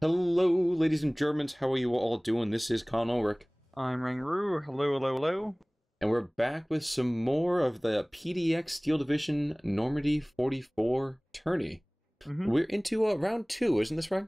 Hello, ladies and Germans. How are you all doing? This is Khan Ulric, I'm Rangru. Hello, hello, hello. and we're back with some more of the PDX Steel Division Normandy 44 tourney. hmm We're into uh, round two, isn't this right?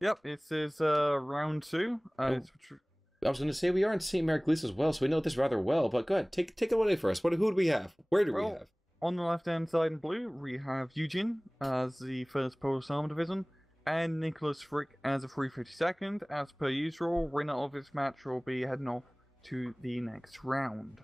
Yep, this is uh, round two. Uh, Oh. I was going to say we are in St. Mère-Église as well, so we know this rather well. But go ahead, take take it away for us. What who do we have? Where do we have? on the left-hand side in blue, we have Eugene as the first Polish Armor Division, and Nicholas Fricke as a 352nd. As per usual, winner of this match will be heading off to the next round.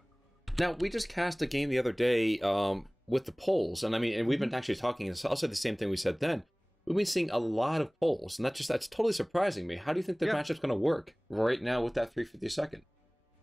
Now we just cast a game the other day um, with the Poles, and I mean, and we've been actually talking. and so I'll say the same thing we said then. We've been seeing a lot of Poles, and that's just that's totally surprising me. How do you think the Yeah. matchup's going to work right now with that 352nd?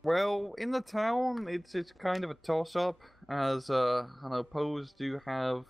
Well, in the town, it's it's kind of a toss-up, as uh, I know Poes do have,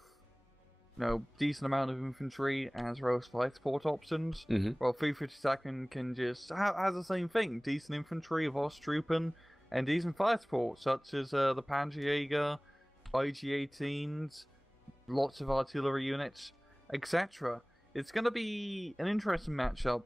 you know, decent amount of infantry as well as flight support options. Mm-hmm. Well, 352nd can just ha- has the same thing: decent infantry of Osttruppen and decent fire support, such as uh, the Panzerjäger, IG-18s, lots of artillery units, etc. It's going to be an interesting matchup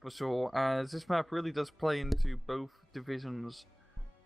for sure, as this map really does play into both divisions'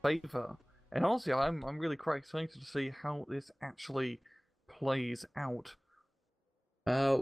favor. And honestly, I'm I'm really quite excited to see how this actually plays out. Uh,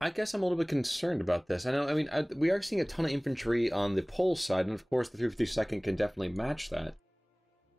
I guess I'm a little bit concerned about this. I know, I mean, I, we are seeing a ton of infantry on the pole side, and of course, the 352nd can definitely match that.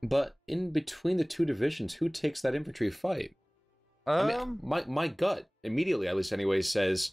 But in between the two divisions, who takes that infantry fight? I mean, Um, my my gut immediately, at least anyway, says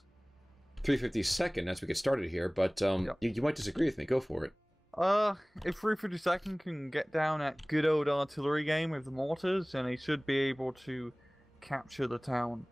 352nd as we get started here. But um, Yep. you, you might disagree with me. Go for it. Uh, if 352nd can get down at good old artillery game with the mortars, then he should be able to capture the town.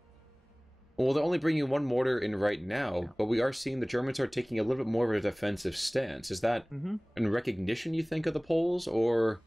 Well, they're only bringing one mortar in right now, but we are seeing the Germans are taking a little bit more of a defensive stance. Is that Mm-hmm. in recognition, you think, of the Poles, or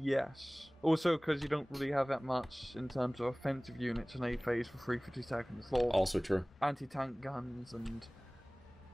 Yes. Also, because you don't really have that much in terms of offensive units in A phase for 352nd. It's all also true? anti-tank guns and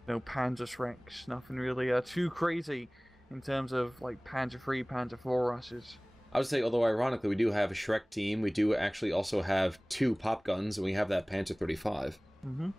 you know Panzerschrecks. Nothing really uh, too crazy in terms of like Panzer 3, Panzer 4 rushes. I would say, although ironically, we do have a Shrek team. We do actually also have two pop guns, and we have that Panzer 35. Mm-hmm.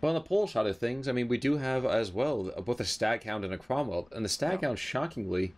But on the Polish side of things, I mean, we do have as well both a Staghound and a Cromwell. And the Staghound, shockingly,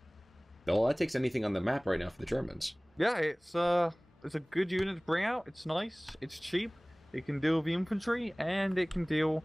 well, that takes anything on the map right now for the Germans. Yeah, it's uh, it's a good unit to bring out. It's nice. It's cheap. It can deal with the infantry, and it can deal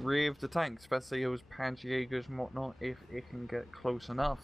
with the tanks, especially those Panzerjägers and whatnot, if it can get close enough.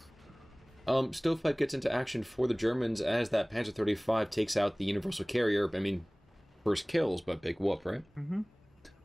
Um, Stovepipe gets into action for the Germans as that Panzer 35 takes out the Universal Carrier. I mean, first kills, but big whoop, right? Mm-hmm.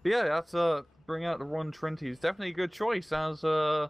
Yeah, that's uh, bring out the 120 is definitely a good choice as uh,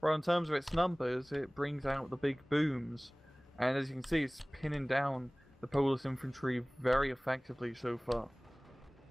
well in terms of its numbers, it brings out the big booms, and as you can see, it's pinning down the Polish infantry very effectively so far.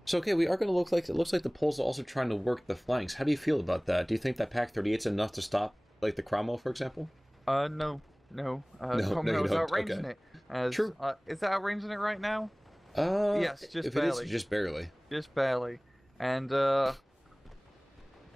So okay, we are going to look like it looks like the Poles are also trying to work the flanks. How do you feel about that? Do you think that PaK 38 is enough to stop like the Cromwell, for example? Uh, no, no. Uh, No, no, don't. outranging Okay. it. As, True. Uh, is that outranging it right now? Uh, Yes, just is, barely. just barely. Just barely. And, uh,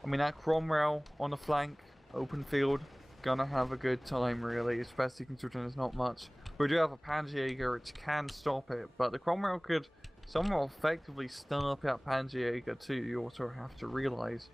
I mean, that Cromwell on the flank, open field, gonna have a good time, really, especially considering there's not much. We do have a Panzerjäger which can stop it, but the Cromwell could somewhat effectively stun up that Panzerjäger too, you also have to realise.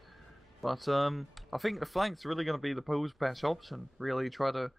But, um, I think the flank's really gonna be the Poe's best option, really, try to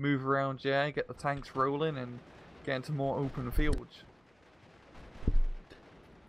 move around, yeah, get the tanks rolling, and get into more open fields.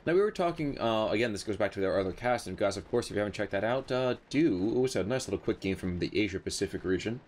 Now we were talking uh, again. This goes back to our other cast, and guys, of course, if you haven't checked that out, uh, do. It was a nice little quick game from the Asia Pacific region.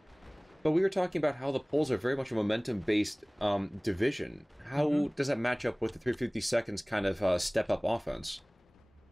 But we were talking about how the Poles are very much a momentum-based um, division. How Mhm. does that match up with the 350 seconds kind of uh, step-up offense?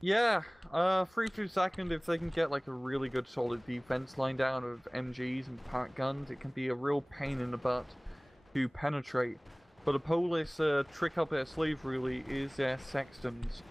Yeah, uh, free two second if they can get like a really good solid defense line down of MGs and pack guns, it can be a real pain in the butt to penetrate. But the Polish uh, trick up their sleeve really is their sextons,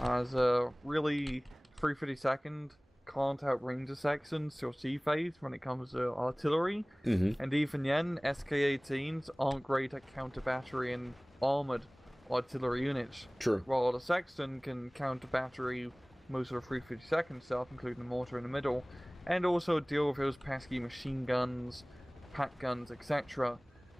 as uh, really 352nd can't outrange the sextons or C phase when it comes to artillery, Mm-hmm. and even then SK-18s aren't great at counter battery and armored artillery units. True. While the Sexton can counter battery most of the 352nd stuff, including the mortar in the middle, and also deal with those pesky machine guns, pack guns, etc.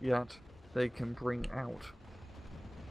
Yet they can bring out.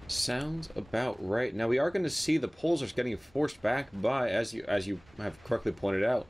Sounds about right. Now we are going to see the Poles are getting forced back by, as you as you have correctly pointed out,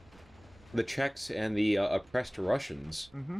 the Czechs and the uh, oppressed Russians. Mm-hmm.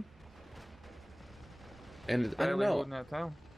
And I don't know.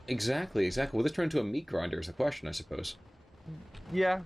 Exactly, exactly. Will this turn into a meat grinder? Is the question, I suppose. Yeah.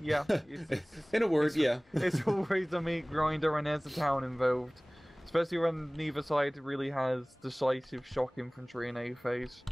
Yeah. It's, it's, In a word, yeah. it's always a meat grinder when there's a town involved. Especially when neither side really has decisive shock infantry in A phase.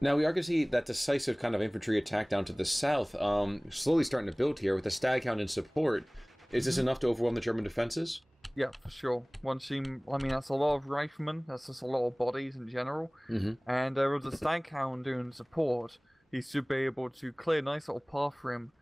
Now we are going to see that decisive kind of infantry attack down to the south, um, slowly starting to build here with the Staghound in support. Is this enough to overwhelm the German defenses? Yeah, for sure. One team, I mean, that's a lot of riflemen, that's just a lot of bodies in general. Mm-hmm. And uh, with the Staghound doing support, he should be able to clear a nice little path for him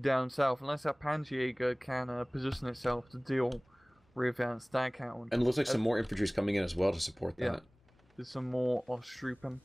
down south, unless that Panjäger can uh, position itself to deal with that Staghound. And it looks like Uh, some more infantry is coming in as well to support yeah. that. There's some more Osttruppen.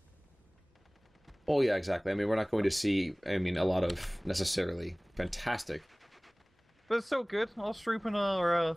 Oh yeah, exactly. I mean, we're not going to see. I mean, a lot of necessarily fantastic. But it's still good. Osttruppen are, uh,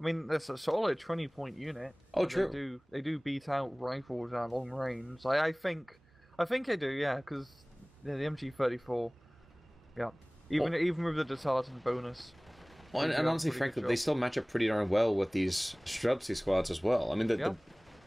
I mean, it's a solid 20 point unit. Oh, They true. do they do beat out rifles at long range. I I think I think they do, yeah, because the MG34, yeah, even even with the disheartened bonus. Well, and, they and honestly, frankly, they still match up pretty darn well with these Streltsy squads as well. I mean, the, Yeah. the,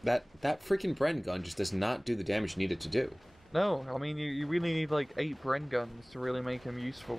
that that freaking Bren gun just does not do the damage needed to do. No, I mean you, you really need like eight Bren guns to really make him useful.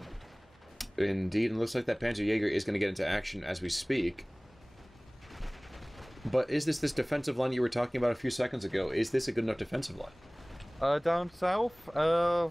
Indeed, and it looks like that Panzer Jaeger is going to get into action as we speak. But is this this defensive line you were talking about a few seconds ago? Is this a good enough defensive line? Uh, down south, uh,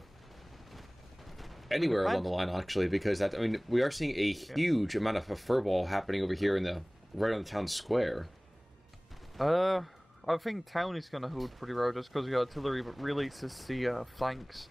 Anywhere along the line, actually, because that I mean, we are seeing a huge amount of a furball happening over here in the right on the town square. uh, I think town is gonna hold pretty well just because we got artillery, but really it's just the uh, flanks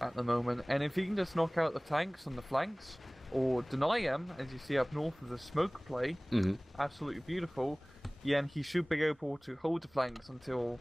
at the moment. And if you can just knock out the tanks on the flanks or deny them, as you see up north of the smoke play, Mm-hmm. absolutely beautiful. Yeah, and he should be able to hold the flanks until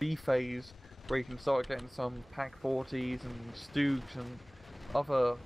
B phase, where he can start getting some PaK 40s and StuGs and other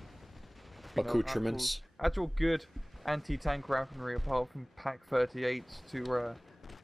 you know, Accoutrements. actual, actual good anti-tank weaponry apart from PaK 38s to uh,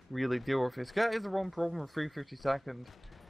really deal with this. That is the wrong problem with 352nd,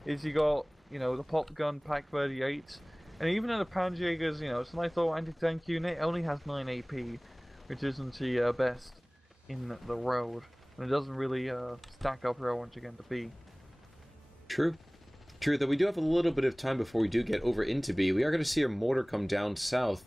is you got, you know, the pop gun PaK 38s, and even in the Panjägers, you know, it's a nice little anti-tank unit, it only has 9 AP, which isn't the uh, best in the road, and it doesn't really uh, stack up well once you get to B. True. True, though we do have a little bit of time before we do get over into B. We are going to see a mortar come down south.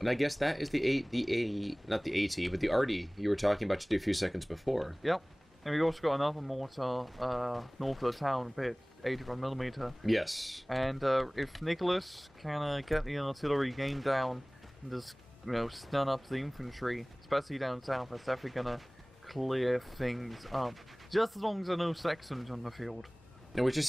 And I guess that is the A, the A, not the AT, but the arty you were talking about just a few seconds before. Yep. And we also got another mortar uh, north of the town, a bit 81 millimeter. Yes. And uh, if Nicholas can uh, get the artillery game down and just, you know, stun up the infantry, especially down south, that's definitely gonna clear things up. Just as long as there are no Sextons on the field. Now we're just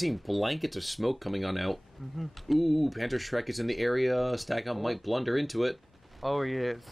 seeing blankets of smoke coming on out. Mm-hmm. Ooh, Panzerschreck is in the area. Staghound might blunder into it. Oh, he is.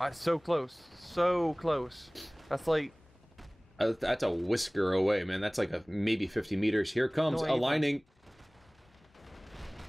Uh, so close. So close. That's like, Uh, that's a whisker away, man. That's like a maybe 50 meters. Here comes No, aligning.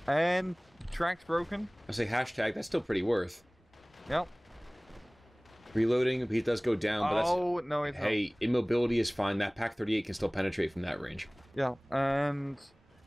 and tracks broken. I say hashtag. That's still pretty worth. Yep. Reloading. He does go down, but that's oh, no, hey, immobility is fine. That PaK 38 can still penetrate from that range. Yeah, and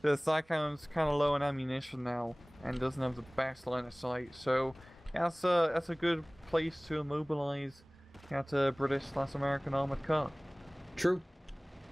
the Cyclone's kind of low on ammunition now and doesn't have the best line of sight, so that's a, that's a good place to immobilize that uh, British slash American armored car. True.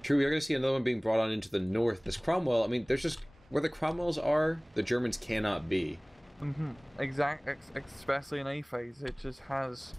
True. We are going to see another one being brought on into the north. This Cromwell. I mean, there's just where the Cromwells are, the Germans cannot be. Mm-hmm. Exact, ex- especially in A phase, it just has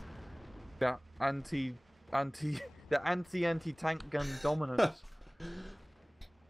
that anti, anti, the anti-anti-tank gun dominance.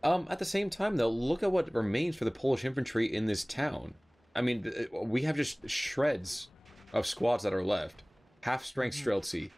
Um, at the same time, though, look at what remains for the Polish infantry in this town. I mean, we have just shreds of squads that are left. Half strength Streltsy.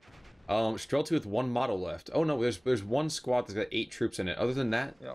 Um, Streltsy with one model left. Oh no, there's there's one squad that's got eight troops in it. Other than that, yeah.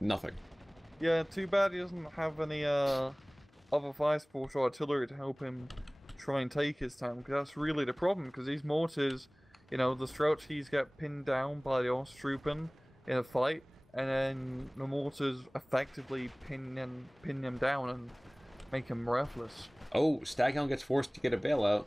nothing. Yeah, too bad he doesn't have any uh, other fire support or artillery to help him try and take his town, because that's really the problem, because these mortars, you know, the Streltsys get pinned down by the Osttruppen in a fight, and then the mortars effectively pin them, pin them down and make them breathless. Oh, Staghound gets forced to get a bailout.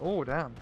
Oh, damn.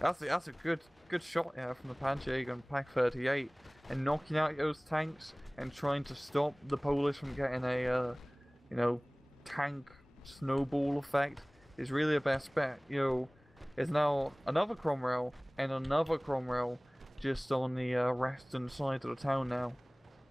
That's a, that's a good good shot here from the Panjäger and PaK 38, and knocking out those tanks and trying to stop the Polish from getting a, uh, you know, tank snowball effect is really a best bet. You know, is now another Cromwell and another Cromwell just on the uh, western side of the town now.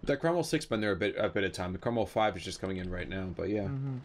The Cromwell 6 been there a bit a bit of time. The Cromwell 5 is just coming in right now, but yeah. hmm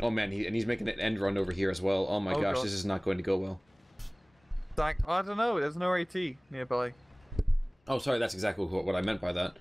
Oh man, he, and he's making an end run over here as well. Oh my Oh, gosh, God. this is not going to go well. Like, I don't know, there's no AT nearby. Oh, sorry, that's exactly what, what I meant by that.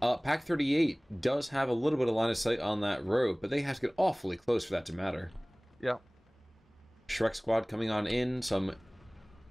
Uh, PaK 38 does have a little bit of line of sight on that road, but they have to get awfully close for that to matter. Yeah. Shrek Squad coming on in, some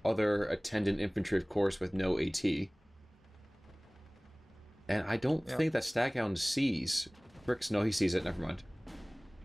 other attendant infantry, of course, with no AT. And I don't Yeah. think that Staghound sees Bricks. No, he sees it. Never mind.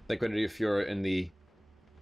Like Grenadier Fuhrer in the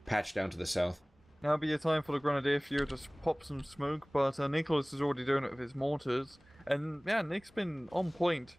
patch down to the south. Now be a time for the Grenadier Fuhrer to pop some smoke, but uh, Nicholas is already doing it with his mortars. And yeah, Nick's been on point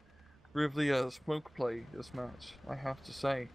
with the uh, smoke play this match, I have to say.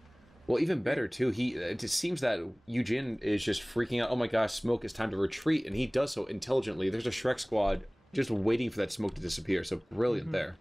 Well, even better too. He it just seems that Eugene is just freaking out. Oh my gosh, smoke! It's time to retreat, and he does so intelligently. There's a Shrek squad just waiting for that smoke to disappear. So brilliant Mhm. there.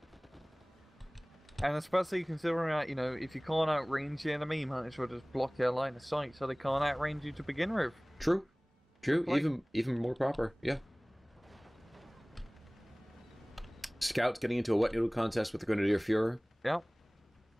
And especially considering that, you know, if you can't outrange the enemy, you might as well just block their line of sight so they can't outrange you to begin with. True, true. Even even more proper. Yeah. Scouts getting into a wet noodle contest with the Grenadier Fuhrer. Yep.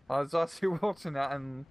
I was actually watching that and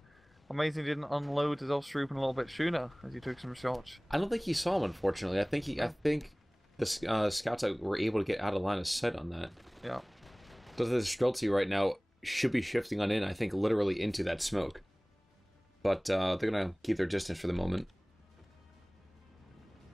amazing didn't unload his Ostroop a little bit sooner as he took some shots. I don't think he saw him, unfortunately. I think he. I think the uh, scouts were able to get out of line of sight on that. Yeah. So the Streltsy right now should be shifting on in. I think literally into that smoke. But uh, they're gonna keep their distance for the moment.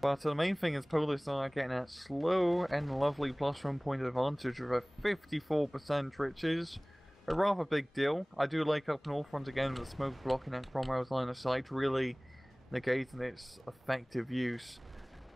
But uh, the main thing is Polish are getting that slow and lovely plus one point advantage with a 54% riches. A rather big deal. I do like up north once again with the smoke blocking that Cromwell's line of sight, really negating its effective use.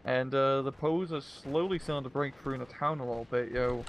And uh, the Poles are slowly starting to break through in the town a little bit, yo.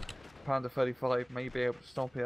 Panda 35 may be able to stop it,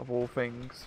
of all things.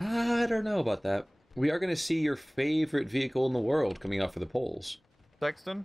I don't know about that. We are gonna see your favorite vehicle in the world coming out for the Poles. Sexton?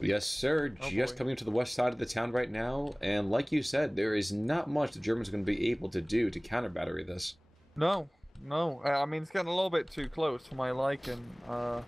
Yes, sir. Oh, just boy. coming to the west side of the town right now, and like you said, there is not much the Germans are going to be able to do to counter battery this. No, no. I mean, it's getting a little bit too close for my liking. Uh,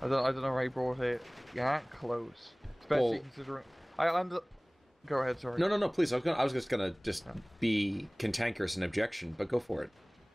I don't, I don't know how he brought it that close, especially Well- considering. I under. Go ahead, sorry. No, no, no. Please, I was gonna, I was just gonna just Yeah. be cantankerous and objection, but go for it.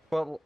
But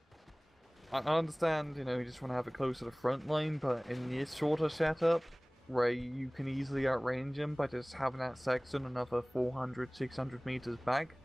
I I understand, you know, you just want to have it close to the front line, but in this shorter setup, where you can easily outrange him by just having that section another 400, 600 meters back,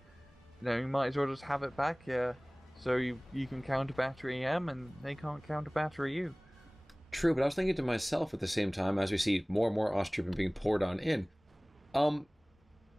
you know, you might as well just have it back here, so you you can counter battery EM and they can't counter battery you. True, but I was thinking to myself at the same time as we see more and more Osttrooping being poured on in. Um,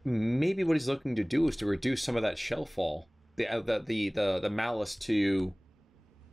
maybe what he's looking to do is to reduce some of that shell fall, the uh, the the the, the malice to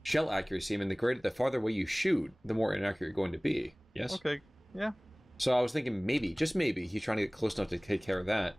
shell accuracy. I mean, the greater, the farther away you shoot, the more inaccurate you're going to be. Yes. Okay, yeah. So I was thinking maybe, just maybe, he's trying to get close enough to take care of that.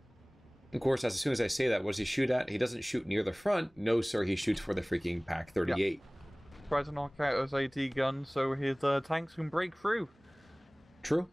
Of course, as soon as I say that, what does he shoot at? He doesn't shoot near the front. No, sir, he shoots for the freaking PaK 38. Try to knock out his AT gun so his uh, tanks can break through. True.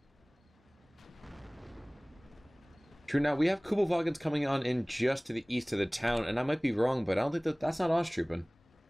True. Now we have Kubelwagens coming on in just to the east of the town, and I might be wrong, but I don't think that that's not Osttrooping.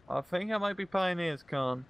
I think I might be Pioneers, Khan.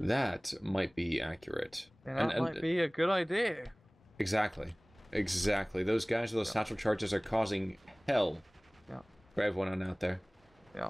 That might be accurate. And that And- and- might be a good idea. Exactly. Exactly. Those guys with those Yeah. satchel charges are causing hell Yeah. for everyone on out there. Yeah.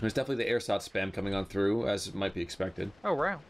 There's definitely the airsot spam coming on through, as might be expected. Oh, wow.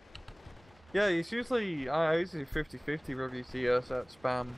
Yeah, it's usually, I usually 50-50 whether you see at spam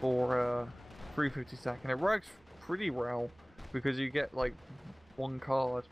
for uh, 350 second. It works pretty well because you get like one card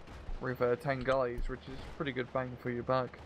with uh, 10 guys, which is pretty good bang for your buck.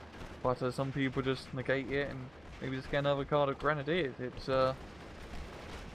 But uh, some people just negate it and maybe just get another card of Grenadiers. It's, uh,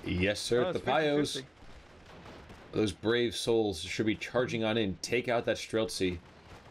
Yes, sir. the Pios, 50-50. those brave souls, should be charging on in. Take out that Streltsy.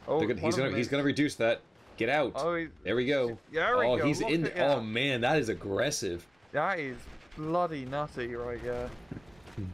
Oh, gonna, he's gonna he's gonna reduce that. Get out. Oh, he- there we go. There we oh, go. he's Look in. Oh man, that is aggressive. That is bloody nutty right there.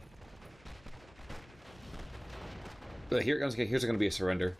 But here comes. Here's gonna be a surrender,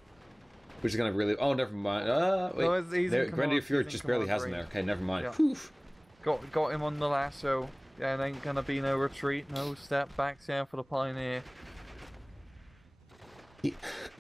which is gonna really. Oh, never mind. Uh, wait. No, he's there, Grenadier he's just barely has him there. Okay, never mind. Yeah. Got got him on the lasso. Yeah, and ain't gonna be no retreat, no step back down for the pioneer. He,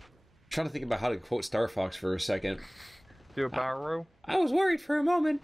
trying to think about how to quote Star Fox for a second. Do a barrel roll. I was worried for a moment.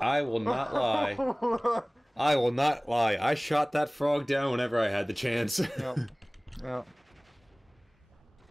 I will not lie. I will not lie. I shot that frog down whenever I had the chance. yeah. Yeah.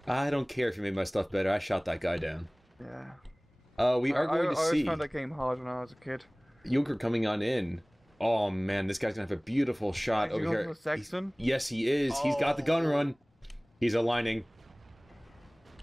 I don't care if you made my stuff better. I shot that guy down. Yeah. Uh, we I, are I, going I to always see found that game hard when I was a kid. Junker coming on in. Oh man, this guy's gonna have a beautiful shot Actually over going here. Sexton? Yes, he is. He's got the gun Oh. run. He's aligning.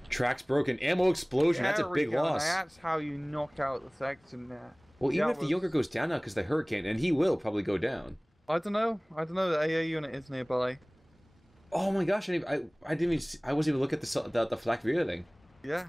Tracks broken. Ammo explosion. That's a There big go, loss. That's how you knock out the Sexton there. Well, even that if the was- Joker goes down now because the hurricane, and he will probably go down. I don't know. I don't know. The AA unit is nearby. Oh my gosh! I didn't, I, I didn't even. See, I wasn't even looking at the the, the flak thing. Yeah.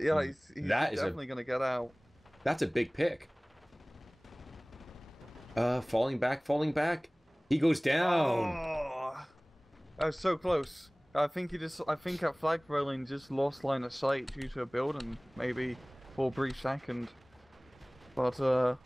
Yeah, he's, he's Hmm. That is a- definitely gonna get out. That's a big pick. Uh, falling back, falling back. He goes down. Oh, that was so close. I think he just. I think that flag rolling just lost line of sight due to a building, maybe for a brief second. But uh,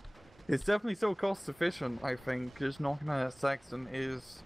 it's definitely still cost efficient. I think just knocking out that Sexton is.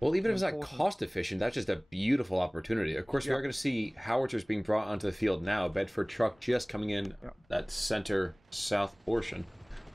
Well, even if it's not cost efficient, that's just a beautiful opportunity. Of course, we are going to see howitzers being brought onto the field now. Bedford truck just coming in Yeah. that center south portion.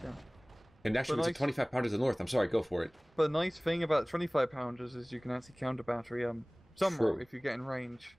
Yeah. And actually, it's a nice- 25 pounder to the north. I'm sorry, go for it. But the nice thing about 25 pounders is you can actually counter battery um somewhat True. if you get in range.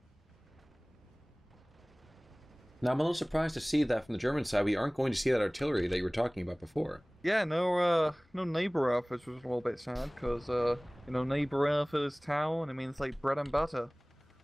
Now, I'm a little surprised to see that from the German side, we aren't going to see that artillery that you were talking about before. Yeah, no, uh, no Nebelwerfers was a little bit sad because, uh, you know, Nebelwerfers town. I mean, it's like bread and butter.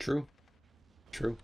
True. True.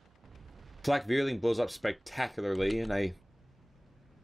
Flakvierling blows up spectacularly, and I.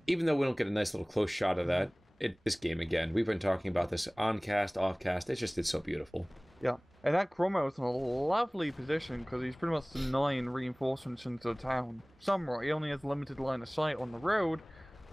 Even though we don't get a nice little close shot of that, it this game again, we've been talking about this on cast, off cast. It's just it's so beautiful. Yeah, and that Cromwell is in a lovely position because he's pretty much denying reinforcements into the town. Somewhat, he only has limited line of sight on the road,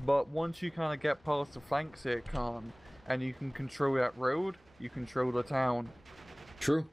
but once you kind of get past the flanks here, Khan, and you can control that road, you control the town. True.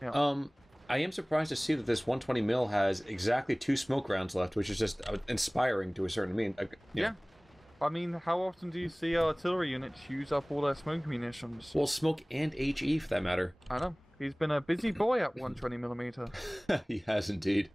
Yeah. Um, I am surprised to see that this 120 mil has exactly two smoke rounds left, which is just uh, inspiring to a certain mean. Uh, Yeah. I mean, how often do you see artillery units use up all their smoke munitions? Well, smoke and HE for that matter. I know. He's been a busy boy at 120 millimeter. he has indeed.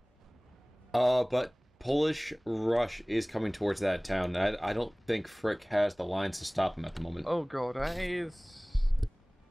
Uh, but Polish rush is coming towards that town. I, I don't think Fricke has the lines to stop him at the moment. Oh god, that is.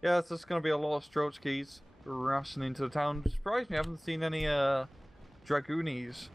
Yeah, it's just gonna be a lot of Strochkis rushing into the town. Surprised me, I haven't seen any uh Dragoonies,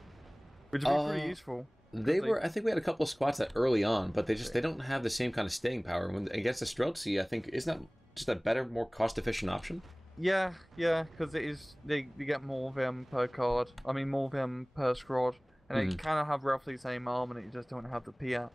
which would be Uh, pretty useful. They they- were. I think we had a couple of squats that early on, but they just they don't have the same kind of staying power. When against the Streltsy, I think isn't that just a better, more cost efficient option? Yeah, yeah, because it is they you get more of them per card. I mean, more of them per squad, and they Mhm. kind of have roughly the same armor. You just don't have the PIA,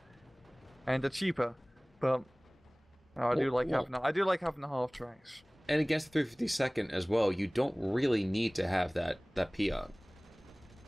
and they're cheaper. But oh, I do Well- like well- having I do like having the half tracks. And against the 352nd as well, you don't really need to have that that PIA.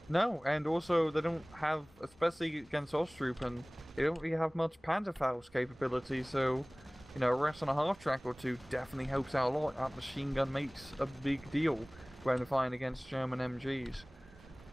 No, and also they don't have, especially against Osttruppen, they don't really have much Panzerfaust capability, so, you know, a rest on a half track or two definitely helps out a lot. That machine gun makes a big deal when fighting against German MGs.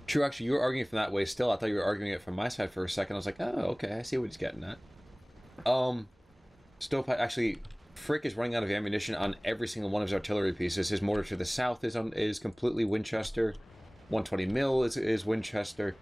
True, actually, you were arguing from that way still. I thought you were arguing it from my side for a second. I was like, oh, okay, I see what he's getting at. Um, Stovepipe, actually, Fricke is running out of ammunition on every single one of his artillery pieces. His mortar to the south is on is completely Winchester. 120 mil is, is Winchester.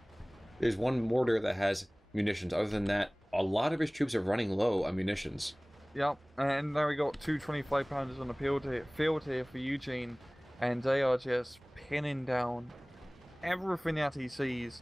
There's one mortar that has munitions. Other than that, a lot of his troops are running low on munitions. Yep, and there we got two 25 pounders on the field here, field here for Eugene, and they are just pinning down everything that he sees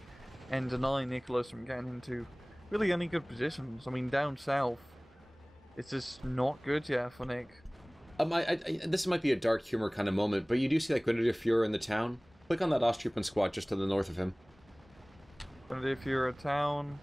and denying Nicholas from getting into really any good positions. I mean, down south, it's just not good yet for Nick. Um, I, I, this might be a dark humor kind of moment, but you do see that Grenadier Fuhrer in the town. Click on that Osttruppen squad just to the north of him. You're a town,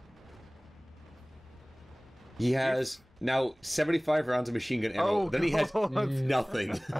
He has now 75 rounds of machine gun ammo. Oh, then he has God. nothing.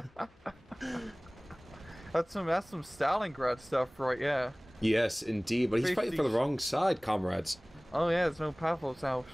that's some that's some Stalingrad stuff, right? Yeah. yes, indeed. But he's fighting for the wrong side, comrades. Oh yeah, there's no Pathos house.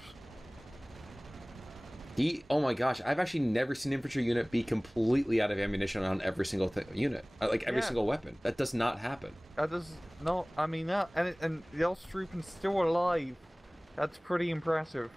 He, oh my gosh, I've actually never seen an infantry unit be completely out of ammunition on every single th- unit, Uh, like every Yeah. single weapon. That does not happen. That does not. I mean that, and it, and the Osttruppen's still alive. That's pretty impressive.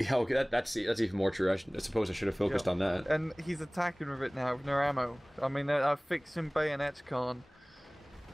Yeah, okay, that, that's that's even more true. I, should, I suppose I should have focused Yeah. on that. And he's attacking with it now with no ammo. I mean, I- I've fixed him bayonets, Khan.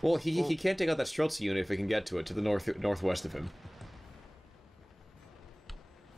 Well, he Well- he can't take out that Streltsy unit if he can get to it to the north northwest of him.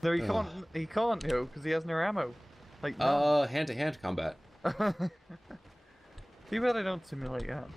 No, he Ugh. can't. He can't, you know, because he has no ammo. Like. Uh, hand-to-hand combat. Too bad I don't simulate that.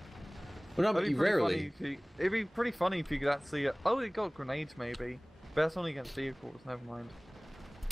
Well, no, but rarely. funny it'd be pretty funny if you could actually. Uh, oh, it got grenades maybe. But that's only against vehicles. Never mind.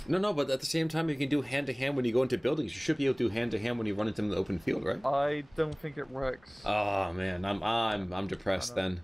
No, no, but at the same time, you can do hand-to-hand when you go into buildings. You should be able to do hand-to-hand when you run into the open field, right? I don't think it works. Oh man, I'm I'm I'm depressed know. then.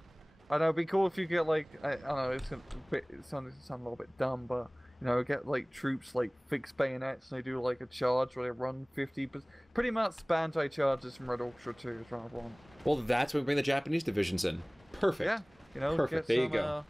I know it'd be cool if you get like I, I don't know it's a bit it sounds it sound a little bit dumb, but you know get like troops like fixed bayonets and they do like a charge where they run fifty, but pretty much Banzai charges from Red Orchestra 2 is what I want. Well, that's when we bring the Japanese divisions in. Perfect. Yeah, you know Perfect, get there you go. uh,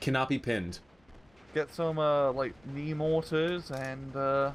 Cannot be pinned. Get some uh like knee mortars and uh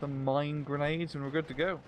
some mine grenades and we're good to go.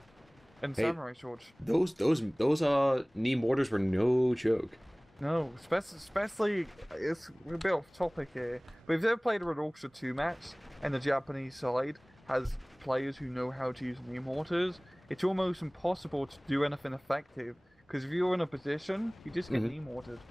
And Hey. samurai swords. Those those those uh knee mortars were no joke. No, especially, especially it's a bit off topic here, but if you've ever played a Red Orchestra 2 match and the Japanese side has players who know how to use knee mortars, it's almost impossible to do anything effective because if you're in a position, you just get Mhm. knee mortared.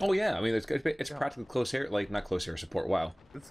Oh yeah, I mean it's it's Yeah. practically close air, like not close air support. Wow. It's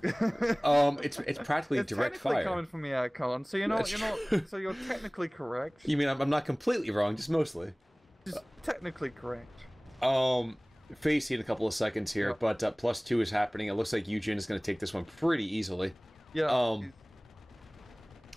Um, it's it's practically it's direct technically fire. coming from the aircon, so you're not, That's you're true. not, so you're technically correct. You mean I'm, I'm not completely wrong, just mostly. Just technically correct. Um, face in a couple of seconds here, Yep. but uh, plus two is happening. It looks like Eugene is going to take this one pretty easily. Yeah. Um,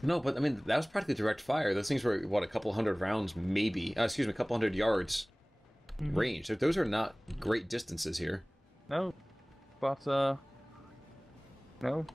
No, but I mean that was practically direct fire. Those things were what a couple hundred rounds, maybe. Uh, excuse me, a couple hundred yards Mhm. range. Those are not great distances here. No, but uh, no,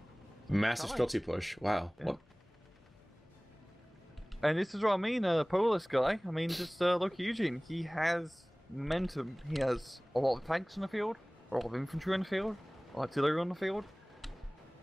Massive Nice. Push. Wow. Yeah. And this is what I mean, uh, Polish guy. I mean, just uh, look at Eugene. He has momentum. He has a lot of tanks in the field, a lot of infantry in the field, artillery on the field.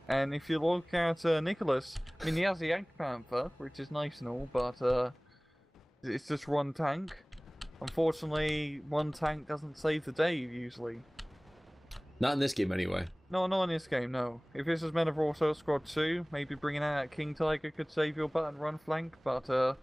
And if you look at uh, Nicholas, I mean, he has the Yank Panther, which is nice and all, but uh, it's just one tank. Unfortunately, one tank doesn't save the day usually. Not in this game, anyway. No, not in this game, no. If this was Men of War: Assault Squad 2, maybe bringing out King Tiger could save your butt and run flank, but uh,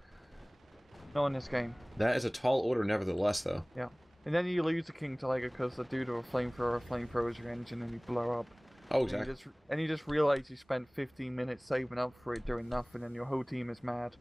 not in this game. That is a tall order, nevertheless, though. Yeah. And then you lose the King Tiger because the dude with a flamethrower flamethrowers your engine and you blow up. Oh, And you exactly. just, and you just realize you spent 15 minutes saving up for it doing nothing and your whole team is mad.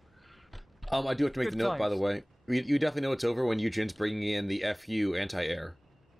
Um, I do have to make Good the note, by the way. You, you definitely know it's over when Eugene's bringing in the FU anti-air.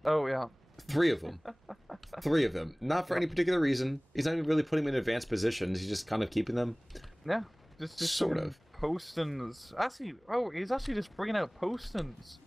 Oh, yeah. Three of them. Three of them. Not for Yeah. any particular reason. He's not even really putting them in advanced positions. He's just kind of keeping them. Yeah. Just, just Sort of. Polstens. Actually, oh, he's actually just bringing out Polstens.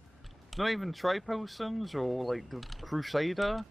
Not even Tri-Postons or like the Crusader.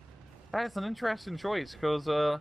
That's an interesting choice because uh,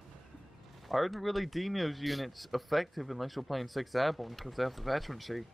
I wouldn't really deem those units effective unless you're playing 6 Airborne because they have the veterancy.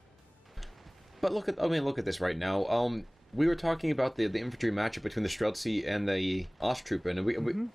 But look at, I mean, look at this right now. Um, we were talking about the the infantry matchup between the Streltsy and the Osttruppen, and we, we Mhm.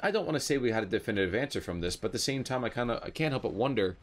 I don't want to say we had a definitive answer from this, but at the same time, I kind of I can't help but wonder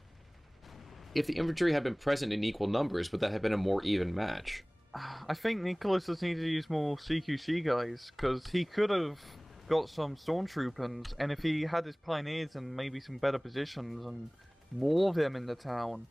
if the infantry had been present in equal numbers, would that have been a more even match? I think Nicholas has needed to use more CQC guys because he could have got some stormtroopers, and if he had his pioneers and maybe some better positions and more of them in the town,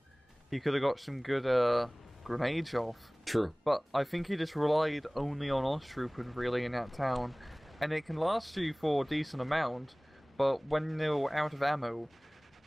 he could have got some good uh, grenades off. True. But I think he just relied only on Osttroopers really in that town, and it can last you for a decent amount, but when you're out of ammo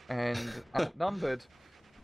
and outnumbered,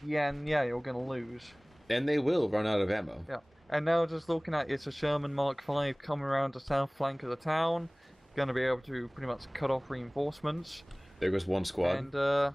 yeah, and yeah, you're gonna lose. And they will run out of ammo. Yeah. And now just looking at it's a Sherman Mark V coming around the south flank of the town, gonna be able to pretty much cut off reinforcements. There goes one squad. And uh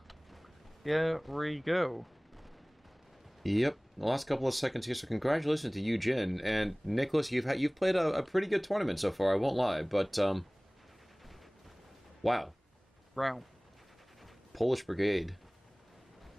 yeah, we go. Yep. The last couple of seconds here, so congratulations to Eugen and Nicholas. You've had you've played a, a pretty good tournament so far. I won't lie, but um, wow, Round. Polish Brigade,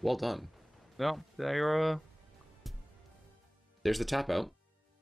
well done. Yeah, there uh There's the tap out.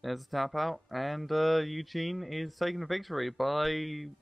there's a tap out and uh Eugene is taking the victory by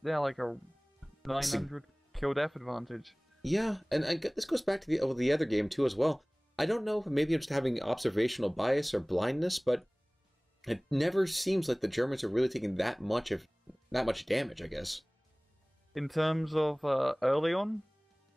yeah like a nine hundred kill death advantage. Yeah, and gu- this goes back to the oh, the other game too as well. I don't know if maybe I'm just having observational bias or blindness, but it never seems like the Germans are really taking that much of that much damage. I guess. In terms of uh early on,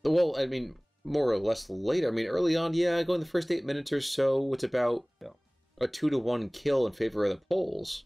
Well, I mean, more or less later. I mean, early on, yeah, go in the first eight minutes or so, it's about Yeah. a two to one kill in favor of the Poles.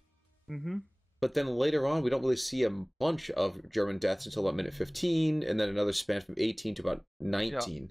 mm-hmm. But then later on, we don't really see a bunch of German deaths until about minute 15, and then another span from 18 to about 19.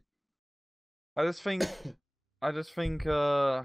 I just think, I just think, uh,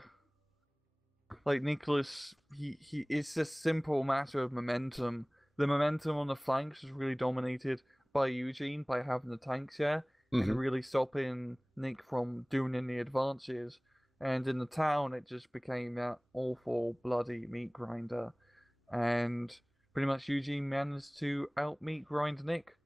like Nicholas, he he. It's a simple matter of momentum. The momentum on the flanks was really dominated by Eugene by having the tanks here Mhm. and really stopping Nick from doing any advances. And in the town, it just became that awful bloody meat grinder, and pretty much Eugene managed to out meat grind Nick.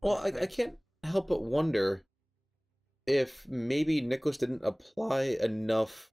Well, I, I can't help but wonder if maybe Nicholas didn't apply enough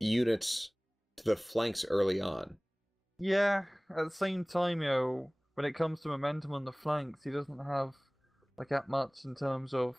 units to the flanks early on. Yeah, at the same time, you know, when it comes to momentum on the flanks, he doesn't have like that much in terms of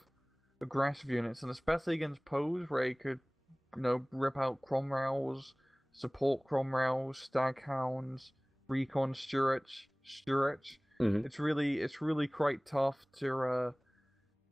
aggressive units, and especially against Pose, where he could, you know, rip out Cromwells, support Cromwells, Staghounds, recon Stuarts, Stuarts. Mhm. It's really, it's really quite tough to uh,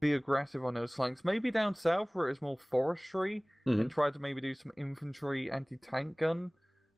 be aggressive on those flanks. Maybe down south where it's more forestry, Mhm. and try to maybe do some infantry anti-tank gun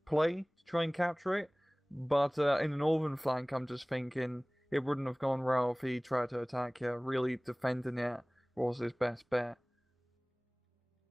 play to try and capture it. But uh, in the northern flank, I'm just thinking it wouldn't have gone well if he tried to attack here. Really defending it was his best bet.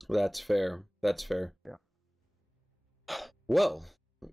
That's fair. That's fair. Yeah. Well,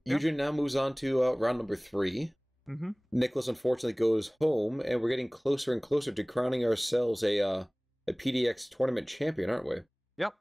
Yeah. Eugene now moves on to uh, round number three. Mm-hmm. Nicholas unfortunately goes home, and we're getting closer and closer to crowning ourselves a uh, a PDX tournament champion, aren't we? Yep.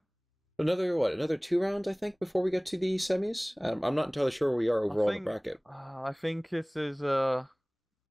Another what? Another two rounds, I think, before we get to the semis. I'm, I'm not entirely sure where we are overall in think- the bracket. Uh, I think this is uh,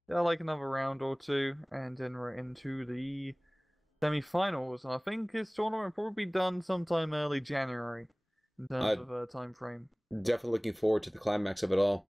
yeah, like another round or two, and then we're into the semi-finals. And I think this tournament will probably be done sometime early January in terms I'd- of uh, time frame. Definitely looking forward to the climax of it all.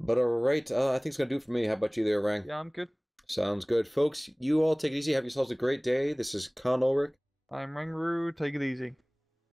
But all right, uh, I think it's gonna do it for me. How about you there, Rang? Yeah, I'm good. Sounds good, folks. You all take it easy. Have yourselves a great day. This is Khan Ulric. I'm Rangru. Take it easy.